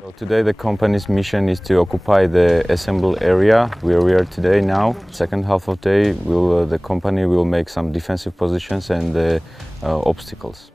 So today the company's mission is to occupy the assemble area where we are today now. Second half of day, will, uh, the company will make some defensive positions and uh, uh, obstacles.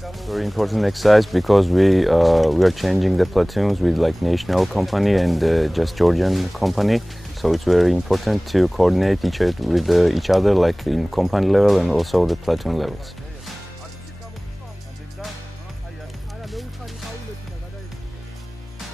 Very important exercise because we uh, we are changing the platoons with like national company and uh, just Georgian company. So it's very important to coordinate each with uh, each other like in company level and also the platoon levels.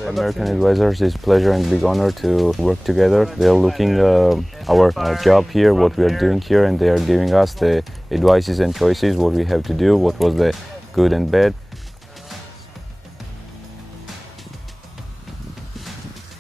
The American advisors is pleasure and big honor to work together. They are looking uh, our uh, job here, what we are doing here, and they are giving us the advices and choices, what we have to do, what was the good and bad.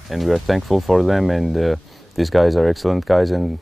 And we are thankful for them, and uh, these guys are excellent guys, and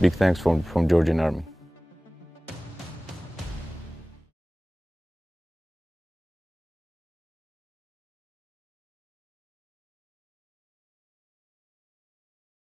big thanks from, from Georgian Army.